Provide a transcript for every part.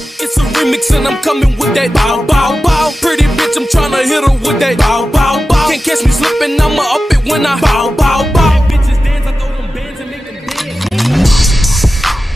It's a remix and I'm coming with that bow bow bow. Pretty bitch, I'm tryna hit her with that bow bow bow. Can't catch me slipping, I'ma up it when I bow bow bow. Bitches dance, I throw them bands and make them dance.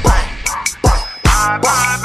Bye, bye, bye.